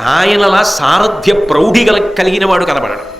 ఆయనలా సారథ్య ప్రౌఢి గల కలిగిన వాడు కనబడడు.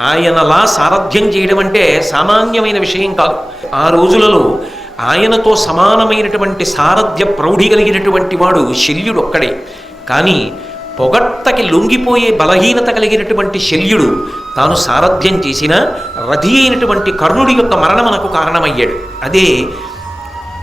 ఆయనలా సారథ్యం చేయడం అంటే సామాన్యమైన విషయం కాదు. ఆ రోజులలో ఆయనతో సమానమైనటువంటి సారథ్య ప్రౌఢి కలిగినటువంటి వాడు శల్యుడు ఒక్కడే. కానీ పొగట్టకి లొంగిపోయే బలహీనత కలిగినటువంటి శల్యుడు తాను సారథ్యం చేసిన రథి అయినటువంటి కర్ణుడి యొక్క మరణమనకు కారణమయ్యాడు. అదే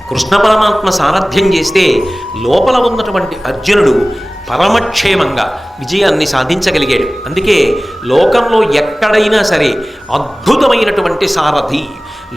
కృష్ణ పరమాత్మ సారథ్యం చేస్తే లోపల ఉన్నటువంటి అర్జునుడు పరమక్షేమంగా విజయాన్ని సాధించగలిగాడు. అందుకే లోకంలో ఎక్కడైనా సరే అద్భుతమైనటువంటి సారథి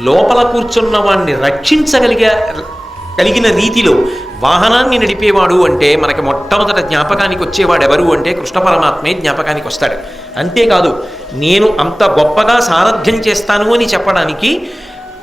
లోపల కూర్చున్న వాడిని రక్షించగలిగే కలిగిన రీతిలో వాహనాన్ని నడిపేవాడు అంటే మనకి మొట్టమొదట జ్ఞాపకానికి వచ్చేవాడు ఎవరు అంటే కృష్ణ పరమాత్మే జ్ఞాపకానికి వస్తాడు. అంతేకాదు నేను అంత గొప్పగా సారథ్యం చేస్తాను అని చెప్పడానికి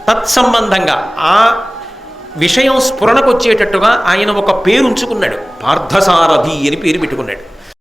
తత్సంబంధంగా ఆ విషయం స్ఫురణకు వచ్చేటట్టుగా ఆయన ఒక పేరు ఉంచుకున్నాడు పార్థసారథి అని పేరు పెట్టుకున్నాడు.